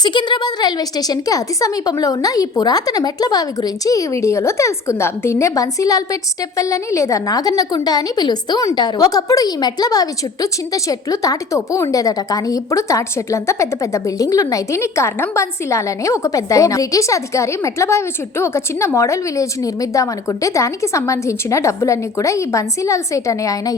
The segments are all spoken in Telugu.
సికింద్రాబాద్ రైల్వే స్టేషన్కి అతి సమీపంలో ఉన్న ఈ పురాతన మెట్ల బావి గురించి ఈ వీడియోలో తెలుసుకుందాం. దీన్నే బన్సీలాల్పేట్ స్టెప్ వెల్ అని లేదా నాగన్నకుంట అని పిలుస్తూ ఉంటారు. ఒకప్పుడు ఈ మెట్ల బావి చుట్టూ చింత చెట్లు తాటితోపు ఉండేదట. కానీ ఇప్పుడు తాటి చెట్లంతా పెద్ద పెద్ద బిల్డింగ్లు ఉన్నాయి దీనికి కారణం బన్సీలాల్ అనే ఒక పెద్ద బ్రిటిష్ అధికారి మెట్ల బావి చుట్టూ ఒక చిన్న మోడల్ విలేజ్ నిర్మిద్దాం అనుకుంటే దానికి సంబంధించిన డబ్బులన్నీ కూడా ఈ బన్సీలాల్ సేట్ అనే ఆయన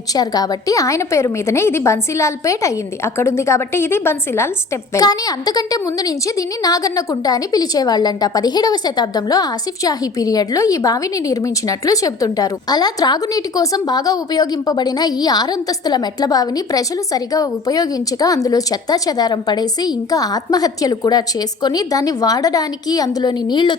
ఇచ్చారు కాబట్టి ఆయన పేరు మీదనే ఇది బన్సీలాల్ పేట్ అయ్యింది. అక్కడ ఉంది కాబట్టి ఇది బన్సీలాల్ స్టెప్ కానీ అంతకంటే ముందు నుంచి దీన్ని నాగన్నకుంట అని పిలిచేవాళ్ళంట. పదిహేడవ శతాబ్దంలో ఆసిఫ్ షాహీ పీరియడ్లో ఈ బావిని నిర్మించినట్లు చెబుతుంటారు. అలా త్రాగునీటి కోసం బాగా ఉపయోగింపబడిన ఈ ఆరంతస్తుల మెట్ల బావిని ప్రజలు సరిగా ఉపయోగించక అందులో చెత్తా చెదారం పడేసి ఇంకా ఆత్మహత్యలు కూడా చేసుకొని దాన్ని వాడడానికి అందులోని నీళ్ళు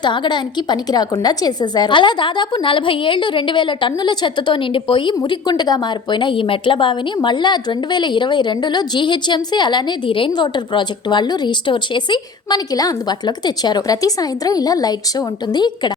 తాగడానికి పనికి రాకుండా చేసేశారు. అలా దాదాపు నలభై ఏళ్ళు రెండు వేల టన్నుల చెత్తతో నిండిపోయి మురిగ్గుంటగా మారిపోయిన ఈ మెట్ల బావిని మళ్ళా రెండు వేల ఇరవై రెండులో జీహెచ్ఎంసీ అలానే ది రెయిన్ వాటర్ ప్రాజెక్ట్ వాళ్ళు రీస్టోర్ చేసి మనకి ఇలా అందుబాటులోకి తెచ్చారు. ప్రతి సాయంత్రం ఇలా లైట్ షో ఉంటుంది. ఇక్కడ